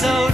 so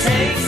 takes